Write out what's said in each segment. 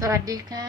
สวัสดีค่ะ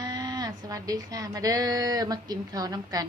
สวัสดีค่ะ มาเด้อมากินข้าวน้ำกัน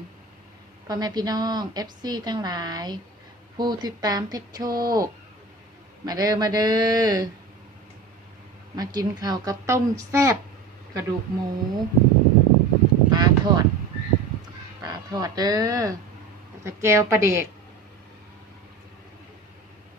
พ่อแม่พี่น้องเอฟซีทั้งหลาย ผู้ติดตามเพชรโชค มาเด้อมาเด้อมากินข้าวกับต้มแซ่บกระดูกหมูปลาทอดปลาทอดเด้อแล้วก็แก้วปลาเด็ก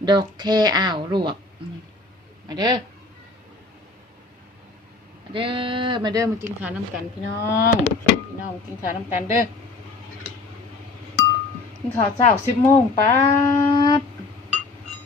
ดอกแคอ่าวลวกมาเด้อ เด้อ มาเด้อมากินข้าวน้ำกันพี่น้อง พี่น้องมากินข้าวน้ำกันเด้อ กินข้าวเช้าสิบโมงปัด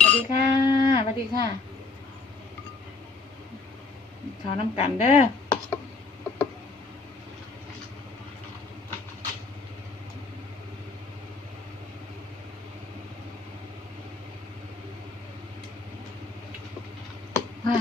สวัสดีค่ะสวัสดีค่ะข้าวน้ำกันเด้อ เฮ้ย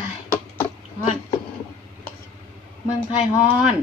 ฮ้อน เมืองไทยฮ้อน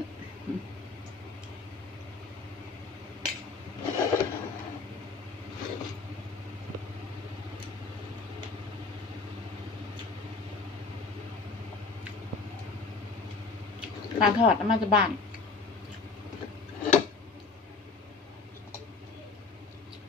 ปลาทอดน้ำมันจะบาน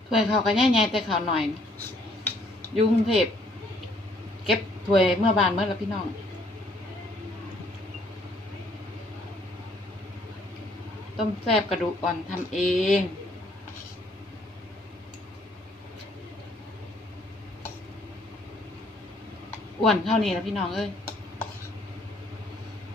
ถ้วยเขาวก็แย่ๆแต่เขาวหน่อย ยุงเทพเก็บถ้วยเมื่อบานเมื่อแล้วพี่น้อง ต้มแซ่บกระดูกอ่อนทำเอง อ้วนเท่านี้แล้วพี่น้องเอ้ย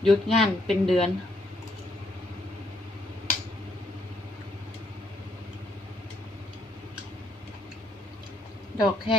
หยุดงานเป็นเดือนดอกแค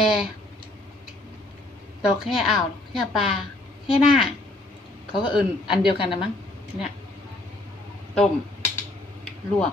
ดอกแค่อ่าวแค่ปลา แค่หน้า เขาก็อื่นอันเดียวกันนะมั้ง เนี่ย ต้ม ลวก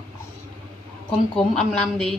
ขมขมๆอำลำดี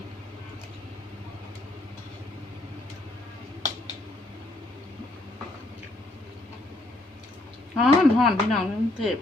ฮ้อนฮ้อนพี่น้องนึงเก็บ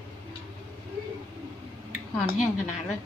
หอนแห้งขนาดเลย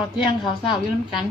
ข้าวเที่ยงข้าวเช้าอยู่น้ำกัน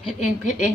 เพ็ดเองเพ็ดเอง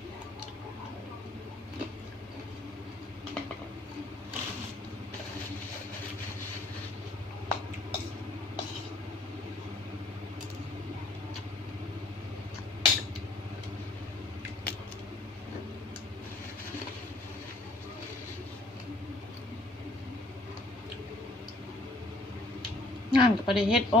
งานกับประเทศโอ้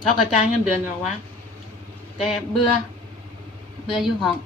เขากระจายเงินเดือนหรอวะ แต่เบื่อ เบื่ออยู่ห้อง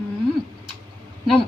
อืมนุ่ม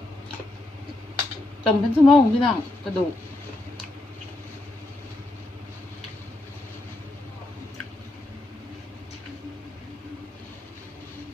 ต้มเป็นชั่วโมงพี่น้องกระดูก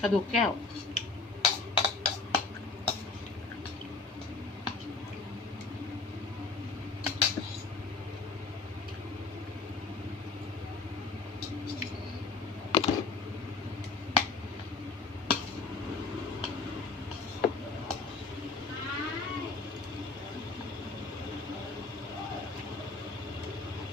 กระดูกแก้ว อ